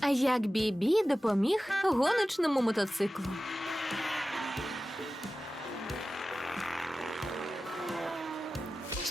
А як Бібі допоміг гоночному мотоциклу.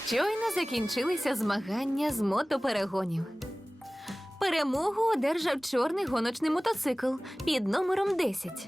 Щойно закінчилися змагання з мотоперегонів. Перемогу одержав чорний гоночний мотоцикл під номером 10.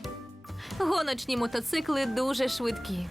Гоночні мотоцикли дуже швидкі.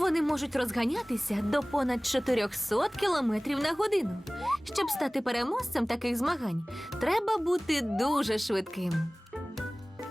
Вони можуть розганятися до понад 400 км на годину. Щоб стати переможцем таких змагань, треба бути дуже швидким.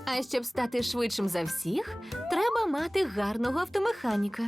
А щоб стати швидшим за всіх, треба мати гарного автомеханіка.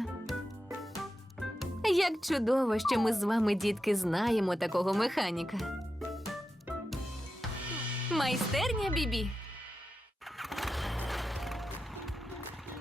Як чудово, що ми з вами, дітки, знаємо такого механіка. Майстерня Бібі.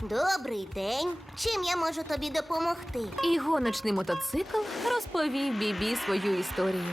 Добрий день. Чим я можу тобі допомогти? І гоночний мотоцикл розповів Бібі свою історію.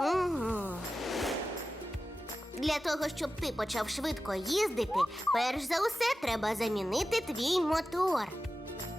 Угу. Для того, щоб ти почав швидко їздити, перш за усе треба замінити твій мотор.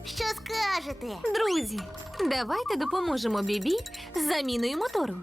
Що скажете? Друзі, давайте допоможемо Бібі з заміною мотору.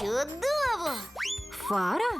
Чудово! Фара?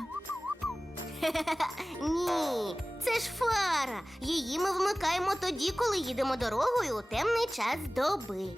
Ні, це ж фара. Її ми вмикаємо тоді, коли їдемо дорогою у темний час доби.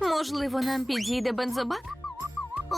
Можливо, нам підійде бензобак?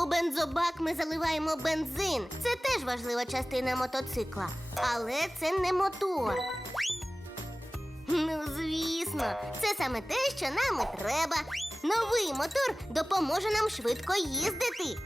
У бензобак ми заливаємо бензин. Це теж важлива частина мотоцикла. Але це не мотор. Ну, звісно, це саме те, що нам і треба. Новий мотор допоможе нам швидко їздити.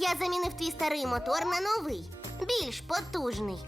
Я замінив твій старий мотор на новий, більш потужний.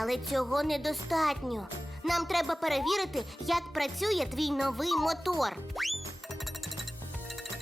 Але цього недостатньо. Нам треба перевірити, як працює твій новий мотор.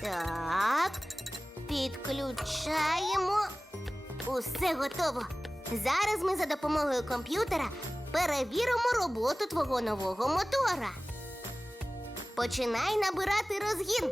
Так, підключаємо. Усе готово. Зараз ми за допомогою комп'ютера перевіримо роботу твого нового мотора. Починай набирати розгін.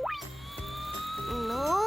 Ну.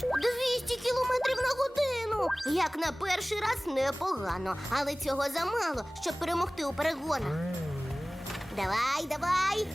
200 кілометрів на годину. Як на перший раз непогано, але цього замало, щоб перемогти у перегонах. Давай, давай.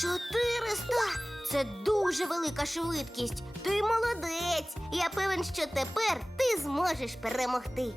400! Це дуже велика швидкість. Ти молодець. Я певен, що тепер ти зможеш перемогти.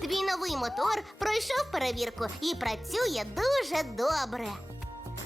Твій новий мотор пройшов перевірку і працює дуже добре.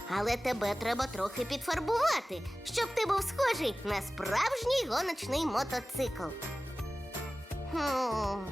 Але тебе треба трохи підфарбувати, щоб ти був схожий на справжній гоночний мотоцикл. Хм,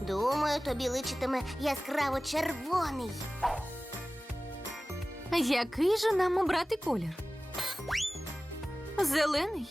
думаю, тобі личитиме яскраво червоний. Який же нам обрати колір? Зелений?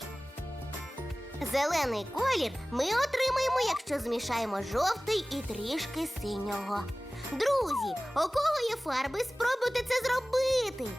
Зелений колір ми отримаємо, якщо змішаємо жовтий і трішки синього. Друзі, у кого є фарби, спробуйте це зробити.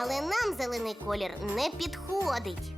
Але нам зелений колір не підходить.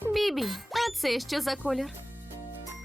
Бібі, а це що за колір?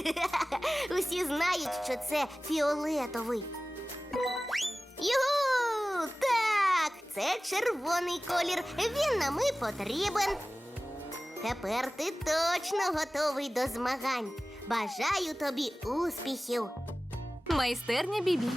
Усі знають, що це фіолетовий. Югу! Так, це червоний колір. Він нам і потрібен. Тепер ти точно готовий до змагань. Бажаю тобі успіхів. Майстерня Бібі.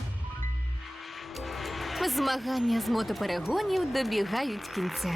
Змагання з мотоперегонів добігають кінця.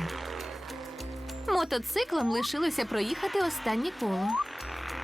Мотоциклам лишилося проїхати останнє коло.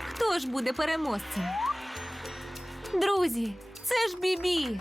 Хто ж буде переможцем? Друзі, це ж Бібі.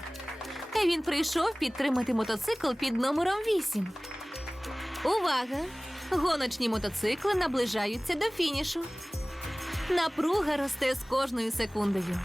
Він прийшов підтримати мотоцикл під номером 8. Увага! Гоночні мотоцикли наближаються до фінішу. Напруга росте з кожною секундою.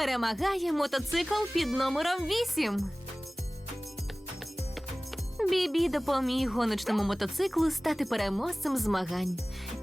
Перемагає мотоцикл під номером 8. Бібі допоміг гоночному мотоциклу стати переможцем змагань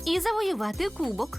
і завоювати кубок.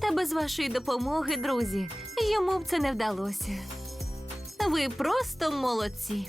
Та без вашої допомоги, друзі, йому б це не вдалося. Ви просто молодці.